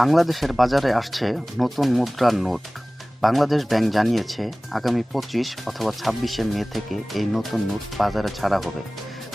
বাংলাদেশের বাজারে আসছে নতুন মুদ্রার নোট। বাংলাদেশ ব্যাংক জানিয়েছে, আগামী পঁচিশ অথবা ছাব্বিশে মে থেকে এই নতুন নোট বাজারে ছাড়া হবে।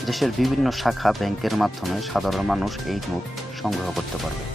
দেশের বিভিন্ন শাখা ব্যাংকের মাধ্যমে সাধারণ মানুষ এই নোট সংগ্রহ করতে পারবে।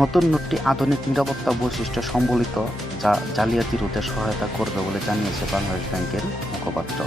নতুন নোটটি আধুনিক নিরাপত্তা বৈশিষ্ট্য সম্বলিত, যা জালিয়াতি রোধে সহায়তা করবে বলে জানিয়েছে বাংলাদেশ ব্যাংকের মুখপাত্র।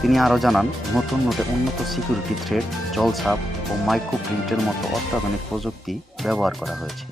তিনি আরও জানান, নতুন নোটে উন্নত সিকিউরিটি থ্রেড জলছাপ ও মাইক্রো প্রিন্টের মতো অত্যাধুনিক প্রযুক্তি ব্যবহার করা হয়েছে।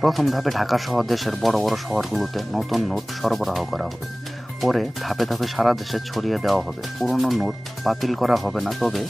প্রথম ধাপে ঢাকা সহ দেশের বড় বড় শহরগুলোতে নতুন নোট সরবরাহ করা হবে। পরে ধাপে ধাপে সারা দেশে ছড়িয়ে দেওয়া হবে। পুরনো নোট বাতিল করা হবে না, তবে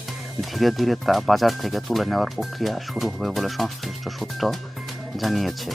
ধীরে ধীরে তা বাজার থেকে তুলে নেওয়ার প্রক্রিয়া শুরু হবে বলে সংশ্লিষ্ট সূত্র জানিয়েছে।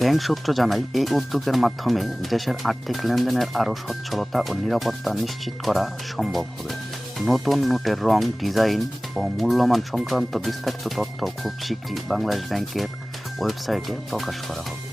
ব্যাংক সূত্র জানায়, এই উদ্যোগের মাধ্যমে দেশের আর্থিক লেনদেনের আরও সচ্ছলতা ও নিরাপত্তা নিশ্চিত করা সম্ভব হবে। নতুন নোটের রং, ডিজাইন ও মূল্যমান সংক্রান্ত বিস্তারিত তথ্য খুব শীঘ্রই বাংলাদেশ ব্যাংকের ওয়েবসাইটে প্রকাশ করা হবে।